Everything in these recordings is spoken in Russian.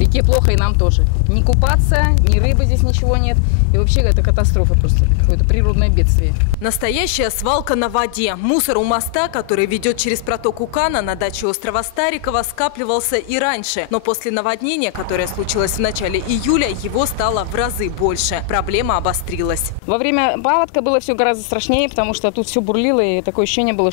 Реке плохо и нам тоже. Ни купаться, ни рыбы здесь ничего нет. И вообще это катастрофа просто, какое-то природное бедствие. Настоящая свалка на воде. Мусор у моста, который ведет через протоку Кана на даче острова Старикова, скапливался и раньше. Но после наводнения, которое случилось в начале июля, его стало в разы больше. Проблема обострилась. Во время паводка было все гораздо страшнее, потому что тут все бурлило, и такое ощущение было,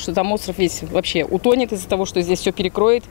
что там остров весь вообще утонет из-за того, что здесь все перекроет.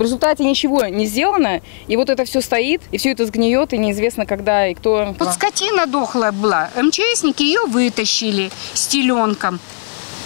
В результате ничего не сделано, и вот это все стоит, и все это сгниет, и неизвестно, когда и кто. Вот скотина дохлая была. МЧСники ее вытащили с теленком.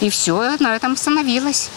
И все, на этом остановилось.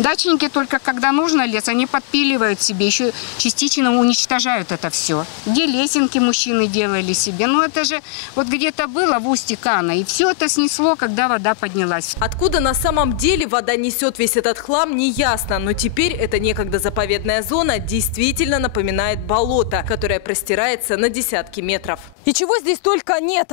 Дачники только когда нужно лес, они подпиливают себе, еще частично уничтожают это все. Где лесенки мужчины делали себе. Ну это же вот где-то было в устье Кана, и все это снесло, когда вода поднялась. Откуда на самом деле вода несет весь этот хлам, не ясно. Но теперь эта некогда заповедная зона действительно напоминает болото, которое простирается на десятки метров. И чего здесь только нет.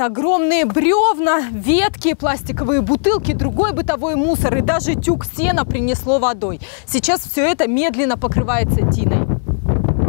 Огромные бревна, ветки, пластиковые бутылки, другой бытовой мусор и даже тюк сена принесло водой. Сейчас все это медленно покрывается тиной.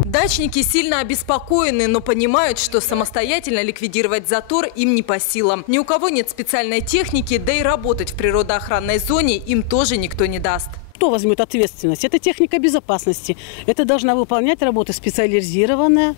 Дачники сильно обеспокоены, но понимают, что самостоятельно ликвидировать затор им не по силам. Ни у кого нет специальной техники, да и работать в природоохранной зоне им тоже никто не даст. Кто возьмет ответственность? Это техника безопасности. Это должна выполнять работу специализированная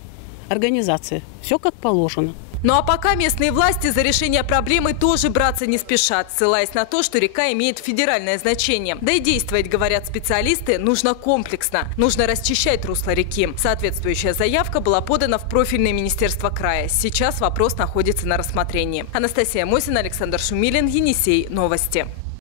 организация. Все как положено. Ну а пока местные власти за решение проблемы тоже браться не спешат, ссылаясь на то, что река имеет федеральное значение. Да и действовать, говорят специалисты, нужно комплексно. Нужно расчищать русло реки. Соответствующая заявка была подана в профильное министерство края. Сейчас вопрос находится на рассмотрении. Анастасия Мосина, Александр Шумилин, Енисей. Новости.